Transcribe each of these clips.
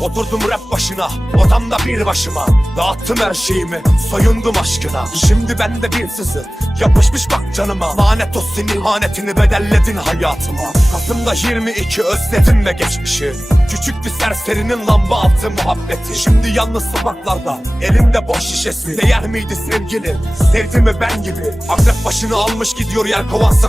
Oturdum rap başına Odamda bir başıma. Dağıttım her şeyimi Soyundum aşkına. Şimdi bende bir sızı Yapışmış bak canıma. Lanet olsun ihanetini bedelledin hayatıma. Kasım'da 22 özledim ve geçmişi. Küçük bir serserinin lamba altı muhabbeti. Şimdi yalnız sokaklarda Elimde boş şişesi. Değer miydi sevgili Sevdi mi ben gibi. Akrep başını almış gidiyor yer kovansa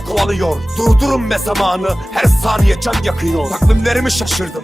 kovalıyor. Durdurun be zamanı Her saniye can yakıyor. Takvimlerimi şaşırdım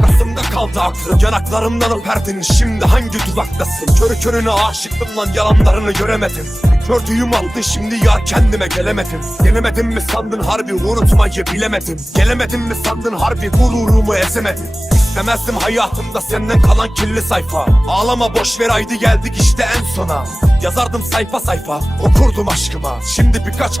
Kasım'da kaldı aklım Yanaklarımdan öperdin Şimdi hangi dudaktasın? Körü körüne aşıktım lan yalanlarını göremedim. Gördüğüm aldı şimdi ya kendime gelemedim. Gelemedim mi sandın harbi unutmayı bilemedim. Gelemedim mi sandın harbi gururumu ezemedim. İstemezdim hayatımda senden kalan kirli sayfa. Ağlama boş ver haydi geldik işte en sona. Yazardım sayfa sayfa okurdum aşkıma. Şimdi birkaç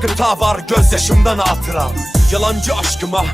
kıta var gözyaşımdan hatıra. Yalancı aşkıma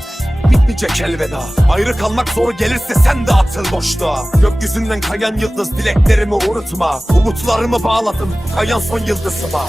Bitmeyecek elveda. Ayrı kalmak zor gelirse sen de atıl boşluğa. Gökyüzünden kayan yıldız dileklerimi unutma. Umutlarımı bağladım. Kayan son yıldızıma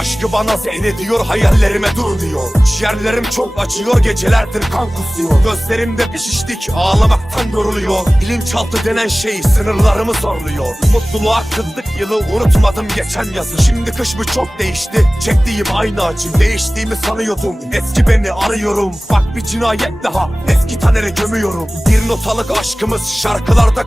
Aşkı bana zehrediyor hayallerime dur diyor. Ciğerlerim çok acıyor gecelerdir kan kusuyor. Gözlerimde bir şişlik ağlamaktan yoruluyor. Bilinçaltı denen şey sınırlarımı zorluyor. Mutluluğa kızdık yılı unutmadım geçen yazı. Şimdi kış mı çok değişti? Çektiğim aynı acı. Değiştiğimi sanıyordum. Eski beni arıyorum. Bak bir cinayet daha. Eski taneri gömüyorum. Bir notalık aşkımız şarkılarda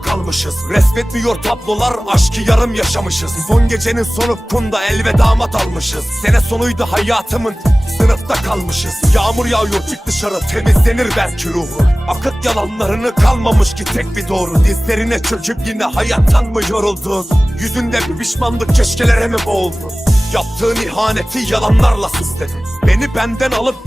kalmışız. Resmetmiyor tablolar aşkı yarım yaşamışız. Son gecenin sonu kunda elvedama dalmışız Sene sonuydu hayatımın sınıfta kalmışız. Yağmur yağıyor çık dışarı temizlenir belki ruhun Akıt yalanlarını kalmamış ki tek bir doğru. Dizlerine çöküp yine hayattan mı yoruldun? Yüzünde bir pişmanlık keşkelere mi boğuldun? Yaptığın ihaneti yalanlarla süsledin. Beni benden alıp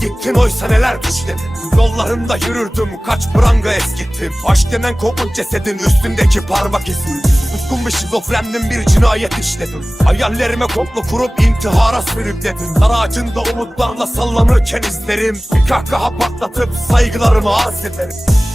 gittin oysa neler düşledin Yollarında yürürdüm kaç pranga eskittim Aşk denen kopuk cesedin üstündeki parmak izi. Uskun bir şizofrendim bir cinayet işledim. Hayallerime komplo kurup intihara sürükledim Dar ağacında umutlarla sallanırken izlerim. Bir kahkaha patlatıp saygılarımı arz ederim later.